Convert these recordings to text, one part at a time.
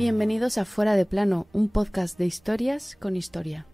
Bienvenidos a Fuera de Plano, un podcast de historias con historia.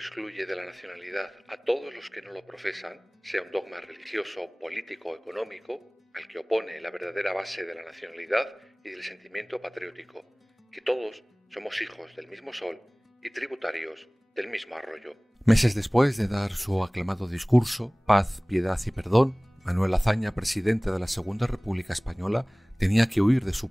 Excluye de la nacionalidad a todos los que no lo profesan, sea un dogma religioso, político o económico, al que opone la verdadera base de la nacionalidad y del sentimiento patriótico, que todos somos hijos del mismo sol y tributarios del mismo arroyo. Meses después de dar su aclamado discurso, Paz, Piedad y Perdón, Manuel Azaña, presidente de la Segunda República Española, tenía que huir de su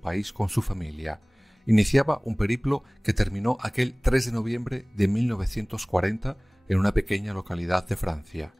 país con su familia iniciaba un periplo que terminó aquel 3 de noviembre de 1940 en una pequeña localidad de Francia.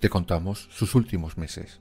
Te contamos sus últimos meses.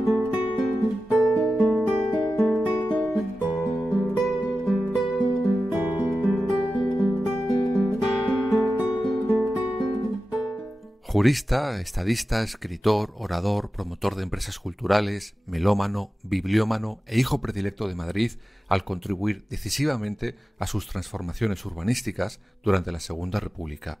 Jurista, estadista, escritor, orador, promotor de empresas culturales, melómano, bibliómano e hijo predilecto de Madrid, al contribuir decisivamente a sus transformaciones urbanísticas durante la Segunda República.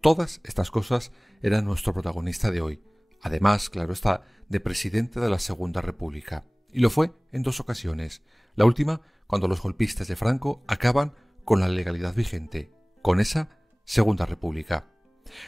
Todas estas cosas eran nuestro protagonista de hoy. Además, claro está, de presidente de la Segunda República. Y lo fue en dos ocasiones. La última, cuando los golpistas de Franco acaban con la legalidad vigente, con esa Segunda República.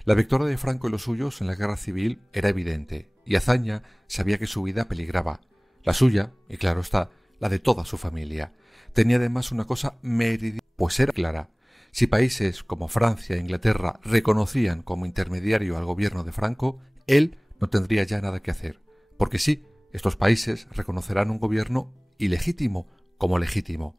La victoria de Franco y los suyos en la guerra civil era evidente, y Azaña sabía que su vida peligraba. La suya, y claro está, la de toda su familia. Tenía además una cosa meridiana, pues era clara. Si países como Francia e Inglaterra reconocían como intermediario al gobierno de Franco, él no tendría ya nada que hacer. Porque sí, estos países reconocerán un gobierno ilegítimo como legítimo.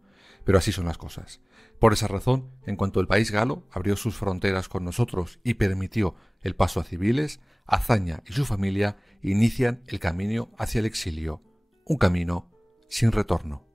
Pero así son las cosas. Por esa razón, en cuanto el país galo abrió sus fronteras con nosotros y permitió el paso a civiles, Azaña y su familia inician el camino hacia el exilio, un camino sin retorno.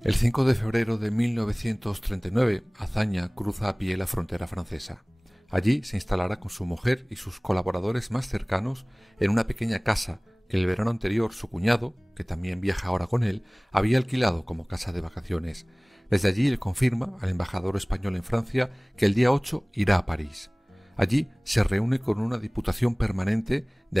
El 5 de febrero de 1939, Azaña cruza a pie la frontera francesa. Allí se instalará con su mujer y sus colaboradores más cercanos en una pequeña casa que el verano anterior su cuñado, que también viaja ahora con él, había alquilado como casa de vacaciones. Desde allí le confirma al embajador español en Francia que el día 8 irá a París. Allí se reúne con una diputación permanente de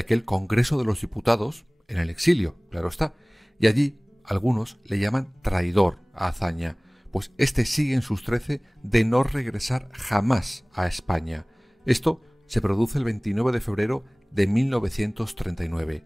aquel Congreso de los Diputados, en el exilio, claro está, y allí algunos le llaman traidor a Azaña, pues éste sigue en sus trece de no regresar jamás a España. Esto se produce el 29 de febrero de 1939.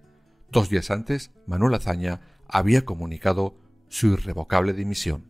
Dos días antes, Manuel Azaña había comunicado su irrevocable dimisión.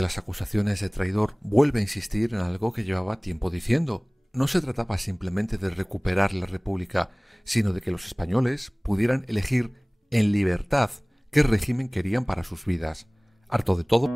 Las acusaciones de traidor, vuelve a insistir en algo que llevaba tiempo diciendo. No se trataba simplemente de recuperar la República, sino de que los españoles pudieran elegir en libertad qué régimen querían para sus vidas. Harto de todo,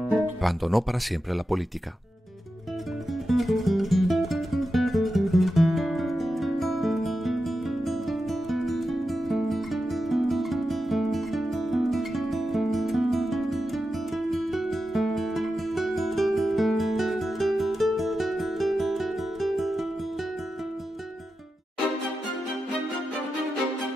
abandonó para siempre la política.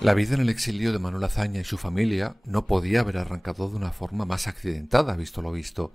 La vida en el exilio de Manuel Azaña y su familia no podía haber arrancado de una forma más accidentada, visto lo visto.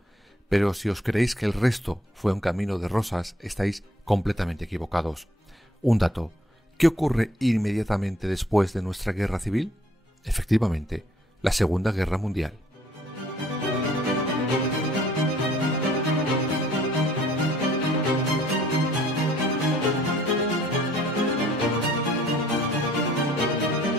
Pero si os creéis que el resto fue un camino de rosas, estáis completamente equivocados. Un dato. ¿Qué ocurre inmediatamente después de nuestra guerra civil? Efectivamente, la Segunda Guerra Mundial.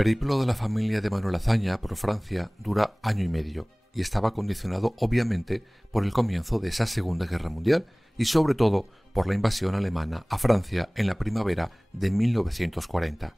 Periplo de la familia de Manuel Azaña por Francia dura año y medio y estaba condicionado obviamente por el comienzo de esa Segunda Guerra Mundial y sobre todo por la invasión alemana a Francia en la primavera de 1940.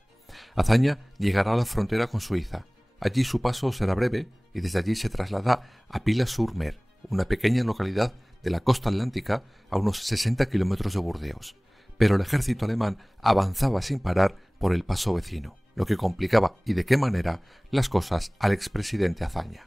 Azaña llegará a la frontera con Suiza. Allí su paso será breve y desde allí se traslada a Pila-sur-Mer, una pequeña localidad de la costa atlántica a unos 60 kilómetros de Burdeos. Pero el ejército alemán avanzaba sin parar por el paso vecino lo que complicaba y de qué manera las cosas al expresidente Azaña.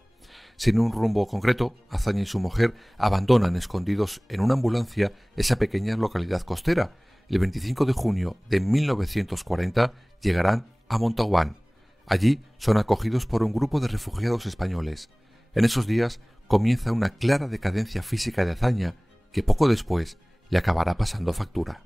Sin un rumbo concreto, Azaña y su mujer abandonan escondidos en una ambulancia esa pequeña localidad costera. El 25 de junio de 1940 llegarán a Montauban. Allí son acogidos por un grupo de refugiados españoles. En esos días comienza una clara decadencia física de Azaña que poco después le acabará pasando factura.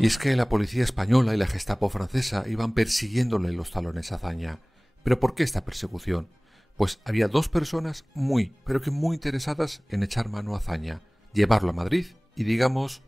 Y es que la policía española y la Gestapo francesa iban persiguiéndole los talones a Zaña. ¿Pero por qué esta persecución? Pues había dos personas muy, pero que muy interesadas en echar mano a Zaña, llevarlo a Madrid y, digamos,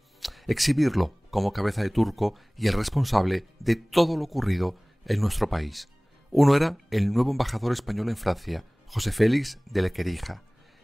exhibirlo como cabeza de turco y el responsable de todo lo ocurrido en nuestro país. Uno era el nuevo embajador español en Francia, José Félix de Lequerija,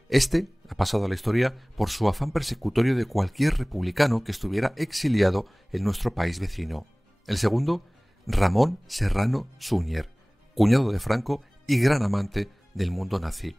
este ha pasado a la historia por su afán persecutorio de cualquier republicano que estuviera exiliado en nuestro país vecino. El segundo, Ramón Serrano Súñer, cuñado de Franco y gran amante del mundo nazi.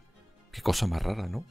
Qué cosa más rara, ¿no?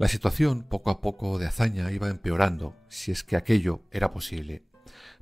La situación poco a poco de hazaña iba empeorando, si es que aquello era posible.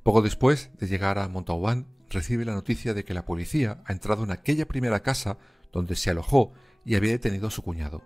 Poco después de llegar a Montauban, recibe la noticia de que la policía ha entrado en aquella primera casa donde se alojó y había detenido a su cuñado.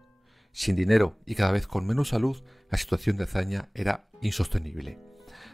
Sin dinero y cada vez con menos salud, la situación de Azaña era insostenible.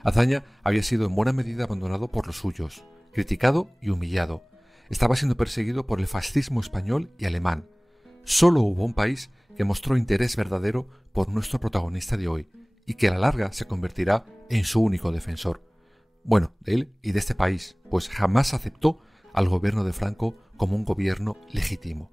Azaña había sido en buena medida abandonado por los suyos, criticado y humillado. Estaba siendo perseguido por el fascismo español y alemán. Solo hubo un país que mostró interés verdadero por nuestro protagonista de hoy y que a la larga se convertirá en su único defensor. Bueno, de él y de este país, pues jamás aceptó al gobierno de Franco como un gobierno legítimo.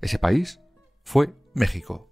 Ese país fue México.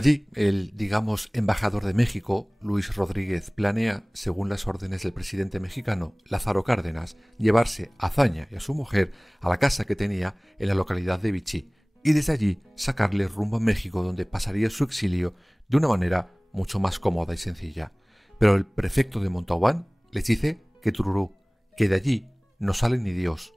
Allí, el, digamos, embajador de México, Luis Rodríguez, planea, según las órdenes del presidente mexicano Lázaro Cárdenas, llevarse a Zaña y a su mujer a la casa que tenía en la localidad de Vichy y desde allí sacarle rumbo a México donde pasaría su exilio de una manera mucho más cómoda y sencilla. Pero el prefecto de Montauban les dice que Tururú, que de allí no sale ni Dios,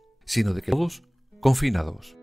sino de que todos confinados.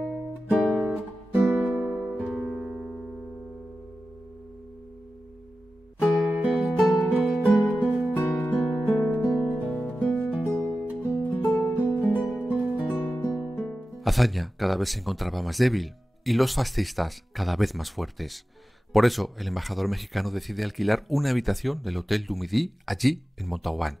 Se encontraba más débil y los fascistas cada vez más fuertes. Por eso, el embajador mexicano decide alquilar una habitación del Hotel du Midi allí en Montauban.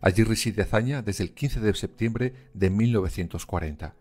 Allí reside Azaña desde el 15 de septiembre de 1940.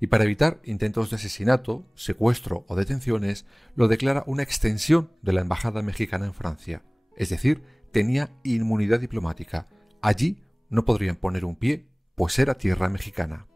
Y para evitar intentos de asesinato, secuestro o detenciones, lo declara una extensión de la embajada mexicana en Francia. Es decir, tenía inmunidad diplomática. Allí no podrían poner un pie, pues era tierra mexicana.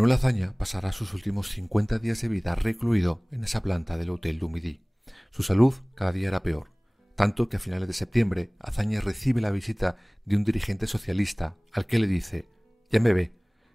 Manuel Azaña pasará sus últimos 50 días de vida recluido en esa planta del Hotel du Midi. Su salud cada día era peor, tanto que a finales de septiembre Azaña recibe la visita de un dirigente socialista al que le dice, ya me ve,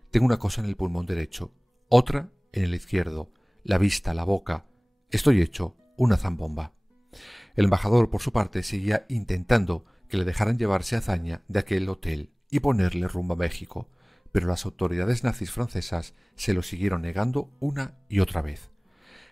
tengo una cosa en el pulmón derecho, otra en el izquierdo, la vista, la boca, estoy hecho una zambomba. El embajador, por su parte, seguía intentando que le dejaran llevarse a Azaña de aquel hotel y ponerle rumbo a México, pero las autoridades nazis francesas se lo siguieron negando una y otra vez.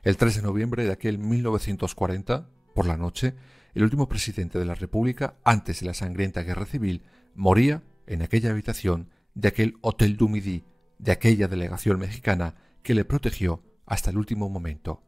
El 3 de noviembre de aquel 1940, por la noche, el último presidente de la República, antes de la sangrienta guerra civil, moría en aquella habitación de aquel Hotel du Midi, de aquella delegación mexicana que le protegió hasta el último momento.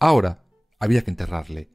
Ahora había que enterrarle,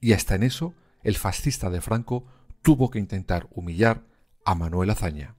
y hasta en eso el fascista de Franco tuvo que intentar humillar a Manuel Azaña.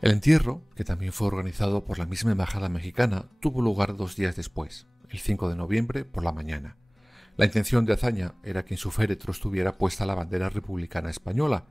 El entierro, que también fue organizado por la misma embajada mexicana, tuvo lugar dos días después, el 5 de noviembre por la mañana. La intención de Azaña era que en su féretro estuviera puesta la bandera republicana española,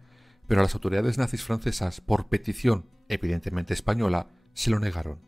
pero las autoridades nazis francesas, por petición evidentemente española, se lo negaron.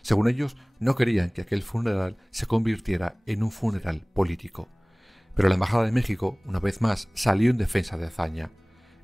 Según ellos, no querían que aquel funeral se convirtiera en un funeral político. Pero la Embajada de México, una vez más, salió en defensa de Azaña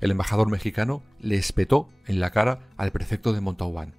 el embajador mexicano le espetó en la cara al prefecto de Montauban.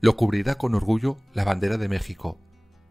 Lo cubrirá con orgullo la bandera de México.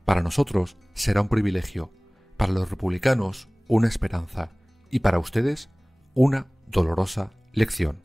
Para nosotros será un privilegio, para los republicanos una esperanza y para ustedes una dolorosa lección.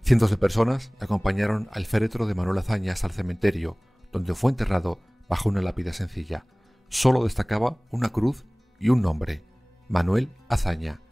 Cientos de personas acompañaron al féretro de Manuel Azaña hasta el cementerio, donde fue enterrado bajo una lápida sencilla. Solo destacaba una cruz y un nombre, Manuel Azaña,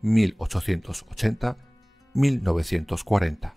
1880 1940.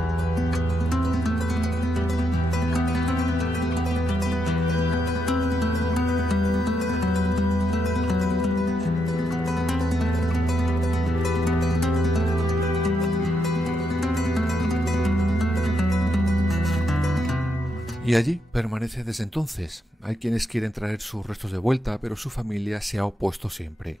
Y allí permanece desde entonces. Hay quienes quieren traer sus restos de vuelta, pero su familia se ha opuesto siempre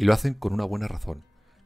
y lo hacen con una buena razón.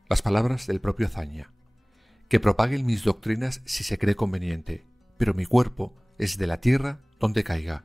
Las palabras del propio Azaña. Que propaguen mis doctrinas si se cree conveniente, pero mi cuerpo es de la tierra donde caiga.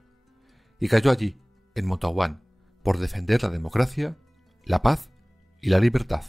Y cayó allí, en Montauban, por defender la democracia, la paz y la libertad.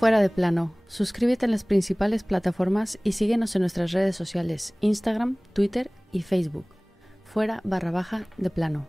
Fuera de plano, suscríbete en las principales plataformas y síguenos en nuestras redes sociales, Instagram, Twitter y Facebook. Fuera barra baja de plano.